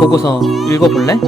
보고서 읽어볼래?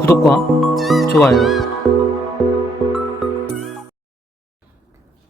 구독과 좋아요.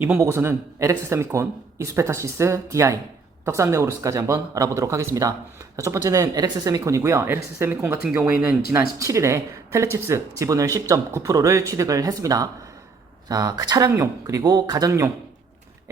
이번 보고서는 LX 세미콘, 이스페타시스, DI, 덕산네오루스까지 한번 알아보도록 하겠습니다. 자, 첫 번째는 LX 세미콘이고요. LX 세미콘 같은 경우에는 지난 17일에 텔레칩스 지분을 10.9%를 취득을 했습니다. 자, 그 차량용 그리고 가전용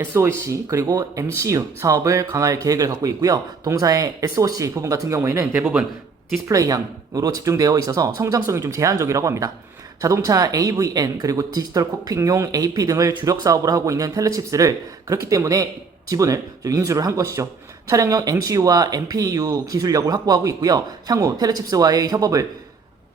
SOC 그리고 MCU 사업을 강할 계획을 갖고 있고요. 동사의 SOC 부분 같은 경우에는 대부분 디스플레이향으로 집중되어 있어서 성장성이 좀 제한적이라고 합니다. 자동차 AVN 그리고 디지털 코픽용 AP 등을 주력 사업으로 하고 있는 텔레칩스를 그렇기 때문에 지분을 좀 인수를 한 것이죠. 차량용 MCU와 MPU 기술력을 확보하고 있고요. 향후 텔레칩스와의 협업을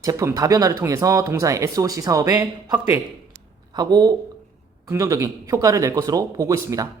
제품 다변화를 통해서 동사의 SOC 사업에 확대하고 긍정적인 효과를 낼 것으로 보고 있습니다.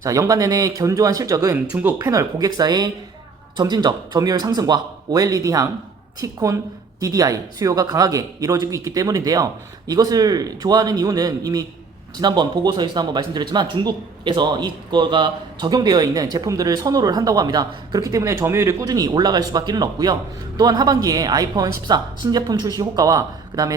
자, 연간 내내 견조한 실적은 중국 패널 고객사의 점진적 점유율 상승과 OLED향 T콘 DDI 수요가 강하게 이루어지고 있기 때문인데요. 이것을 좋아하는 이유는 이미 지난번 보고서에서 한번 말씀드렸지만 중국에서 이거가 적용되어 있는 제품들을 선호를 한다고 합니다. 그렇기 때문에 점유율이 꾸준히 올라갈 수밖에 없고요. 또한 하반기에 아이폰 14 신제품 출시 효과와 그 다음에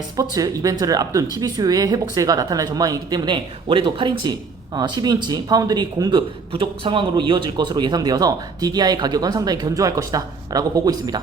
스포츠 이벤트를 앞둔 TV 수요의 회복세가 나타날 전망이기 때문에 올해도 8인치 12인치 파운드리 공급 부족 상황으로 이어질 것으로 예상되어서 DDI 가격은 상당히 견조할 것이다 라고 보고 있습니다.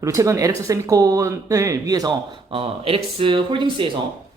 그리고 최근 LX 세미콘을 위해서 어, LX 홀딩스에서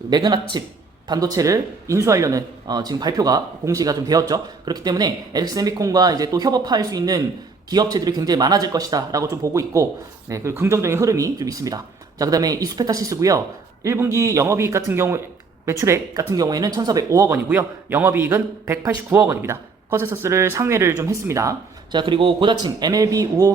그 매그나칩 반도체를 인수하려는 어, 지금 발표가 공시가 좀 되었죠. 그렇기 때문에 LX 세미콘과 이제 또 협업할 수 있는 기업체들이 굉장히 많아질 것이다라고 좀 보고 있고 네, 그 긍정적인 흐름이 좀 있습니다. 자, 그다음에 이스페타시스고요. 1분기 영업이익 같은 경우 매출액 같은 경우에는 1,405억 원이고요. 영업이익은 189억 원입니다. 컨센서스를 상회를 좀 했습니다. 자, 그리고 고다층 MLB 우호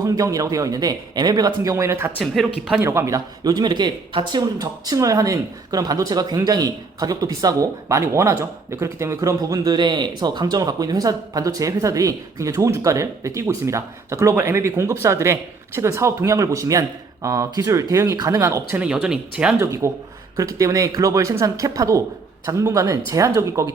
환경이라고 되어 있는데 MLB 같은 경우에는 다층 회로 기판이라고 합니다. 요즘에 이렇게 좀 적층을 하는 그런 반도체가 굉장히 가격도 비싸고 많이 원하죠. 네, 그렇기 때문에 그런 부분들에서 강점을 갖고 있는 회사 반도체 회사들이 굉장히 좋은 주가를 네, 띄고 있습니다. 자, 글로벌 MLB 공급사들의 최근 사업 동향을 보시면 어, 기술 대응이 가능한 업체는 여전히 제한적이고 그렇기 때문에 글로벌 생산 캐파도 당분간은 제한적일 거기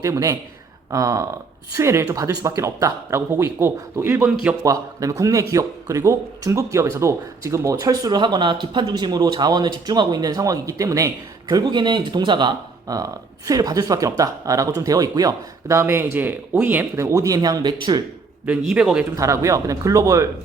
때문에 어, 수혜를 좀 받을 수밖에 없다라고 보고 있고 또 일본 기업과 그다음에 국내 기업 그리고 중국 기업에서도 지금 뭐 철수를 하거나 기판 중심으로 자원을 집중하고 있는 상황이기 때문에 결국에는 이제 동사가 어, 수혜를 받을 수밖에 없다라고 좀 되어 있고요. 그 다음에 이제 OEM 그다음에 ODM향 매출은 200억에 좀 달하고요. 그다음 글로벌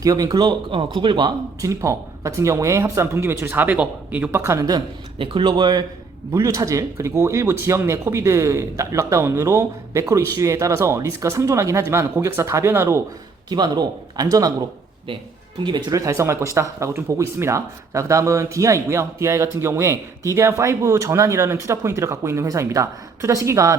기업인 글로, 어, 구글과 주니퍼 같은 경우에 합산 분기 매출 400억에 육박하는 등 네, 글로벌 물류 차질 그리고 일부 지역 내 코비드 나- 락다운으로 매크로 이슈에 따라서 리스크가 상존하긴 하지만 고객사 다변화로 기반으로 안전하고 네, 분기 매출을 달성할 것이다 라고 좀 보고 있습니다. 자, 그 다음은 DI고요. DI 같은 경우에 DDR5 전환이라는 투자 포인트를 갖고 있는 회사입니다. 투자 시기가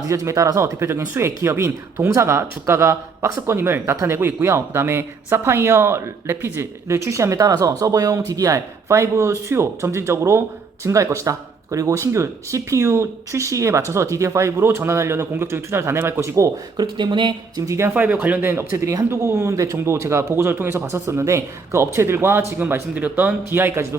늦어짐에 따라서 대표적인 수혜 기업인 동사가 주가가 박스권임을 나타내고 있고요. 그 다음에 사파이어 레피즈를 출시함에 따라서 서버용 DDR5 수요 점진적으로 증가할 것이다 그리고 신규 CPU 출시에 맞춰서 DDR5로 전환하려는 공격적인 투자를 단행할 것이고 그렇기 때문에 지금 DDR5에 관련된 업체들이 한두 군데 정도 제가 보고서를 통해서 봤었었는데 그 업체들과 지금 말씀드렸던 DI까지도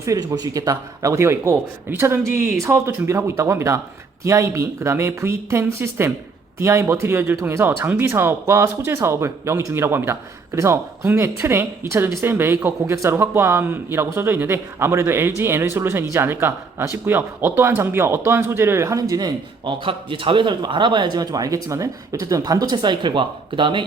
수혜를 좀 볼 수 있겠다라고 되어 있고 2차 전지 사업도 준비를 하고 있다고 합니다. DIB 그 다음에 V10 시스템 DI 머티리얼즈를 통해서 장비 사업과 소재 사업을 영위 중이라고 합니다. 그래서 국내 최대 2차전지 셀 메이커 고객사로 확보함이라고 써져 있는데 아무래도 LG 에너지 솔루션이지 않을까 아, 싶고요. 어떠한 장비와 어떠한 소재를 하는지는 어, 각 자회사를 좀 알아봐야지만 좀 알겠지만은 어쨌든 반도체 사이클과 그 다음에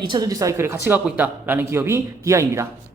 2차전지 사이클을 같이 갖고 있다라는 기업이 DI입니다.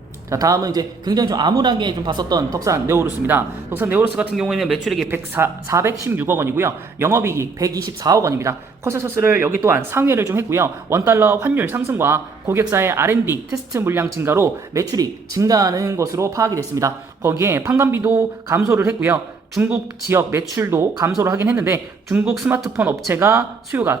자, 다음은 이제 굉장히 좀 암울하게 좀 봤었던 덕산 네오루스입니다. 덕산 네오루스 같은 경우에는 매출액이 104, 416억 원이고요. 영업이익이 124억 원입니다. 컨센서스를 여기 또한 상회를 좀 했고요. 원달러 환율 상승과 고객사의 R&D 테스트 물량 증가로 매출이 증가하는 것으로 파악이 됐습니다. 거기에 판관비도 감소를 했고요. 중국 지역 매출도 감소를 하긴 했는데 중국 스마트폰 업체가 수요가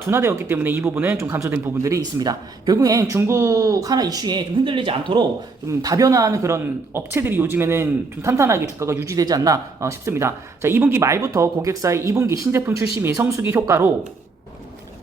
둔화되었기 때문에 이 부분은 좀 감소된 부분들이 있습니다. 결국엔 중국 하나 이슈에 좀 흔들리지 않도록 좀 다변화하는 그런 업체들이 요즘에는 좀 탄탄하게 주가가 유지되지 않나 어, 싶습니다. 자, 2분기 말부터 고객사의 2분기 신제품 출시 및 성수기 효과로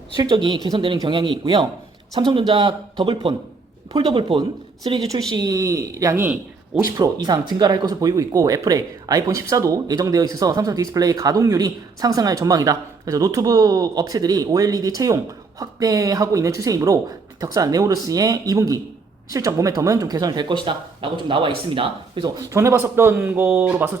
실적이 개선되는 경향이 있고요. 삼성전자 더블폰, 폴더블폰 시리즈 출시량이 50% 이상 증가를 할 것으로 보이고 있고 애플의 아이폰 14도 예정되어 있어서 삼성 디스플레이 가동률이 상승할 전망이다. 그래서 노트북 업체들이 OLED 채용 확대하고 있는 추세이므로 덕산 네오루스의 2분기 실적 모멘텀은 좀 개선이 될 것이다. 라고 좀 나와 있습니다. 그래서 전에 봤었던 거로 봤을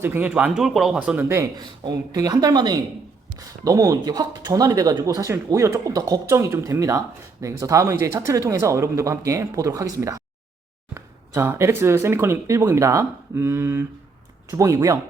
때 굉장히 좀 안 좋을 거라고 봤었는데 어, 되게 한 달 만에 너무 이게 확 전환이 돼가지고 사실 오히려 조금 더 걱정이 좀 됩니다. 네 그래서 다음은 이제 차트를 통해서 여러분들과 함께 보도록 하겠습니다 자 LX 세미콘 일봉입니다 음 주봉이고요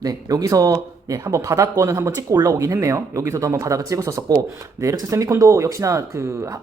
네 여기서 예, 한번 바닥권은 한번 찍고 올라오긴 했네요 여기서도 한번 바닥을 찍었었고 네, LX 세미콘도 역시나 그 하-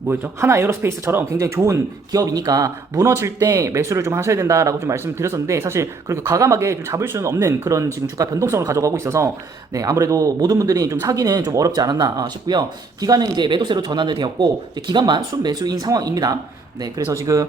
뭐였죠? 하나 에어로스페이스처럼 굉장히 좋은 기업이니까 무너질 때 매수를 좀 하셔야 된다라고 좀 말씀드렸었는데 사실 그렇게 과감하게 좀 잡을 수는 없는 그런 지금 주가 변동성을 가져가고 있어서 네 아무래도 모든 분들이 좀 사기는 좀 어렵지 않았나 아, 싶고요. 기간은 이제 매도세로 전환을 되었고 이제 기간만 순매수인 상황입니다. 네 그래서 지금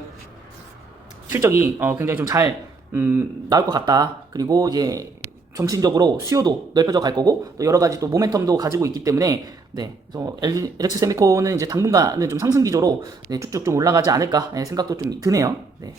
실적이 어, 굉장히 좀잘 음, 나올 것 같다. 그리고 이제 점진적으로 수요도 넓혀져 갈 거고 또 여러 가지 또 모멘텀도 가지고 있기 때문에 네 그래서 LG LX 세미콘은 이제 당분간은 좀 상승 기조로 네, 쭉쭉 좀 올라가지 않을까 네, 생각도 좀 드네요. 네.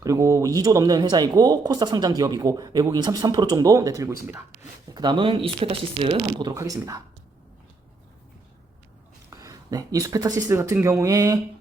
그리고 2조 넘는 회사이고 코스닥 상장 기업이고 외국인 33% 정도 네, 들고 있습니다. 그 다음은 이스페타시스 한번 보도록 하겠습니다. 네, 이스페타시스 같은 경우에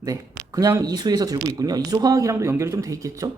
네, 그냥 이수에서 들고 있군요. 이수화학이랑도 연결이 좀 돼 있겠죠.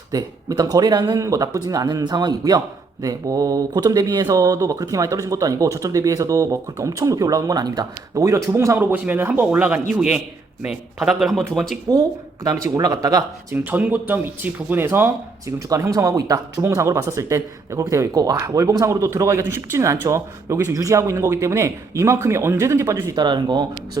네, 일단 거래량은 뭐 나쁘지는 않은 상황이고요. 네, 뭐 고점 대비해서도 뭐 그렇게 많이 떨어진 것도 아니고 저점 대비해서도 뭐 그렇게 엄청 높이 올라간 건 아닙니다. 오히려 주봉상으로 보시면은 한번 올라간 이후에 네, 바닥을 한번 두 번 찍고 그 다음에 지금 올라갔다가 지금 전고점 위치 부근에서 지금 주가를 형성하고 있다. 주봉상으로 봤었을 때 네, 그렇게 되어 있고 와 월봉상으로 도 들어가기가 좀 쉽지는 않죠. 여기 좀 유지하고 있는 거기 때문에 이만큼이 언제든지 빠질 수 있다라는 거. 그래서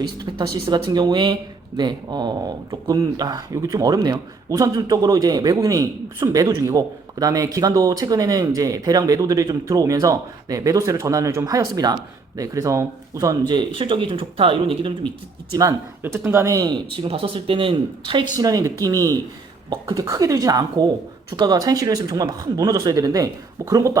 이스페타시스 같은 경우에 네, 어, 조금, 아, 여기 좀 어렵네요. 우선적으로 이제 외국인이 순 매도 중이고, 그 다음에 기간도 최근에는 이제 대량 매도들이 좀 들어오면서, 네, 매도세로 전환을 좀 하였습니다. 네, 그래서 우선 이제 실적이 좀 좋다, 이런 얘기들은 좀 있, 지만 어쨌든 간에 지금 봤었을 때는 차익 실현의 느낌이 막 그렇게 크게 들지는 않고, 주가가 차익 실현 했으면 정말 막 무너졌어야 되는데, 뭐 그런 것도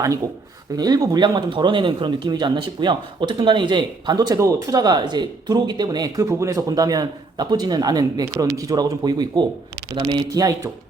아니고, 그냥 일부 물량만 좀 덜어내는 그런 느낌이지 않나 싶고요. 어쨌든 간에 이제 반도체도 투자가 이제 들어오기 때문에 그 부분에서 본다면 나쁘지는 않은 네, 그런 기조라고 좀 보이고 있고, 그 다음에 DI 쪽.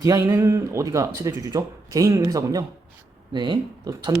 DI는 어디가 최대 주주죠? 개인 회사군요. 네.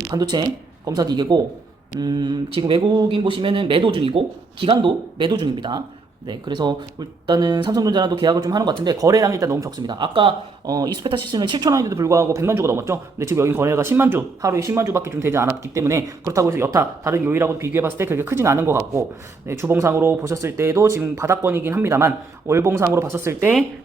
반도체 검사도 이게고, 음, 지금 외국인 보시면은 매도 중이고, 기간도 매도 중입니다. 네, 그래서 일단은 삼성전자랑도 계약을 좀 하는 것 같은데 거래량이 일단 너무 적습니다. 아까 어, 이스페타 시스는 7천 원인데도 불구하고 100만 주가 넘었죠. 근데 지금 여기 거래가 10만 주, 하루에 10만 주밖에 좀 되지 않았기 때문에 그렇다고 해서 여타 다른 요일하고 비교해봤을 때 그렇게 크진 않은 것 같고 네, 주봉상으로 보셨을 때도 지금 바닥권이긴 합니다만 월봉상으로 봤었을 때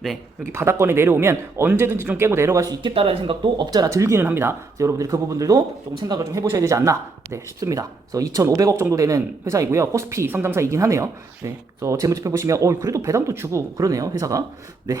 네, 여기 바닥권에 내려오면 언제든지 좀 깨고 내려갈 수 있겠다라는 생각도 없잖아 들기는 합니다. 여러분들이 그 부분들도 조금 생각을 좀 해보셔야 되지 않나 네, 싶습니다. 그래서 2,500억 정도 되는 회사이고요. 코스피 상장사이긴 하네요. 네, 그래서 재무 제표 보시면 어 그래도 배당도 주고 그러네요 회사가 네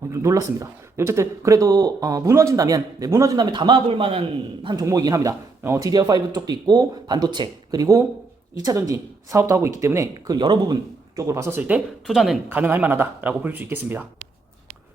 어, 놀랐습니다. 어쨌든 그래도 어, 무너진다면 네, 무너진다면 담아볼 만한 한 종목이긴 합니다. 어, DDR5 쪽도 있고 반도체 그리고 2차 전지 사업도 하고 있기 때문에 그 여러 부분 쪽으로 봤었을 때 투자는 가능할 만하다라고 볼 수 있겠습니다.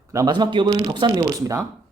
그다음 마지막 기업은 덕산네오로스입니다.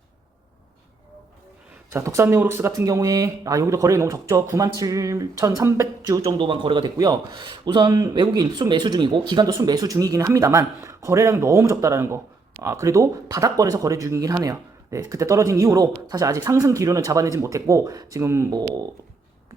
자, 덕산네오록스 같은 경우에 아 여기도 거래가 너무 적죠. 97,300주 정도만 거래가 됐고요. 우선 외국인 순 매수 중이고 기간도 순 매수 중이기는 합니다만 거래량이 너무 적다라는 거. 아 그래도 바닥권에서 거래 중이긴 하네요. 네, 그때 떨어진 이후로 사실 아직 상승 기류는 잡아내지 못했고 지금 뭐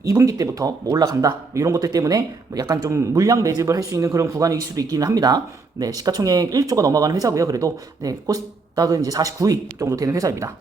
2분기 때부터 뭐 올라간다 뭐 이런 것들 때문에 뭐 약간 좀 물량 매집을 할 수 있는 그런 구간일 수도 있기는 합니다. 네, 시가총액 1조가 넘어가는 회사고요. 그래도 네, 코스닥은 이제 49위 정도 되는 회사입니다.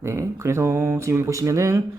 네, 그래서 지금 여기 보시면은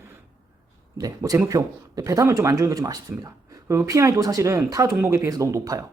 네, 뭐 재무표 네, 배당을 좀 안 주는 게 좀 아쉽습니다. 그리고 P/I도 사실은 타 종목에 비해서 너무 높아요.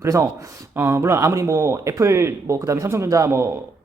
그래서 어, 물론 아무리 뭐 애플 뭐 그다음에 삼성전자 뭐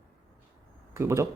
그 뭐죠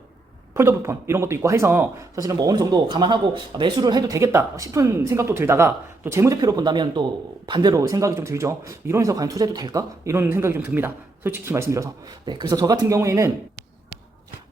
폴더블폰 이런 것도 있고 해서 사실은 뭐 어느 정도 감안하고 아, 매수를 해도 되겠다 싶은 생각도 들다가 또 재무제표로 본다면 또 반대로 생각이 좀 들죠. 회사 과연 투자해도 될까? 이런 생각이 좀 듭니다. 솔직히 말씀드려서. 네, 그래서 저 같은 경우에는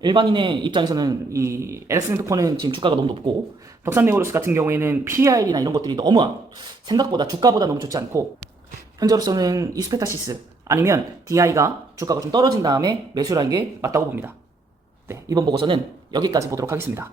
일반인의 입장에서는 이 LX핸드폰은 지금 주가가 너무 높고 덕산 네오로스 같은 경우에는 PER이나 이런 것들이 너무 생각보다 주가보다 너무 좋지 않고 현재로서는 이스페타시스 아니면 DI가 주가가 좀 떨어진 다음에 매수라는 게 맞다고 봅니다. 네, 이번 보고서는 여기까지 보도록 하겠습니다.